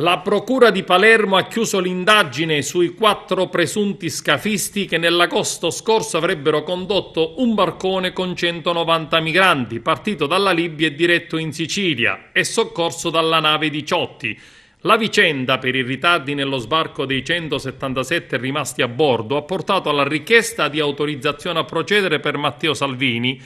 La Procura di Palermo ha chiuso l'indagine sui quattro presunti scafisti che nell'agosto scorso avrebbero condotto un barcone con 190 migranti, partito dalla Libia e diretto in Sicilia, e soccorso dalla nave di Ciotti. La vicenda per i ritardi nello sbarco dei 177 rimasti a bordo ha portato alla richiesta di autorizzazione a procedere per Matteo Salvini,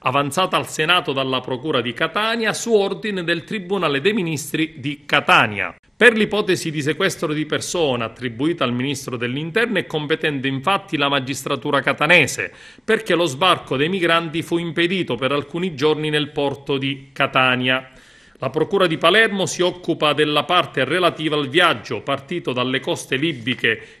avanzata al Senato dalla Procura di Catania su ordine del Tribunale dei Ministri di Catania. Per l'ipotesi di sequestro di persona attribuita al Ministro dell'Interno è competente infatti la magistratura catanese, perché lo sbarco dei migranti fu impedito per alcuni giorni nel porto di Catania. La Procura di Palermo si occupa della parte relativa al viaggio partito dalle coste libiche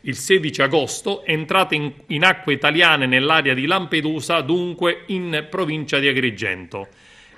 il 16 agosto, entrate in, in acque italiane nell'area di Lampedusa, dunque in provincia di Agrigento.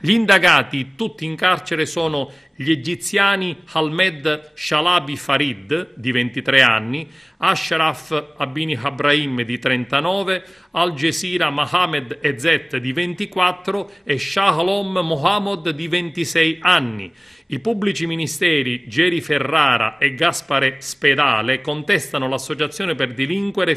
Gli indagati, tutti in carcere, sono gli egiziani Halmed Shalabi Farid, di 23 anni, Ashraf Abini Abrahim, di 39, Al Jazeera Mohamed Ezet, di 24 e Shahlom Mohammed, di 26 anni. I pubblici ministeri Geri Ferrara e Gaspare Spedale contestano l'associazione per delinquere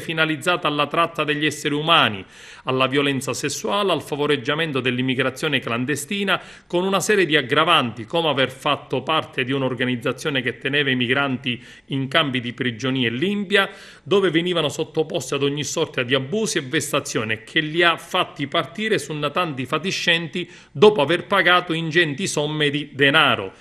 finalizzata alla tratta degli esseri umani, alla violenza sessuale, al favoreggiamento dell'immigrazione clandestina, con una serie di aggravanti come aver fatto parte di un'organizzazione che teneva i migranti in campi di prigionia in Libia, dove venivano sottoposti ad ogni sorta di abusi e vessazione che li ha fatti partire su natanti fatiscenti dopo aver pagato ingenti somme di denaro.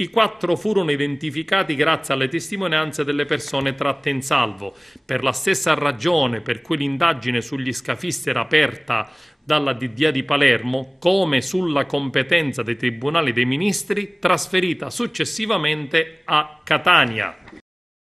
I quattro furono identificati grazie alle testimonianze delle persone tratte in salvo. Per la stessa ragione per cui l'indagine sugli scafisti era aperta dalla DDA di Palermo, come sulla competenza dei tribunali dei ministri, trasferita successivamente a Catania.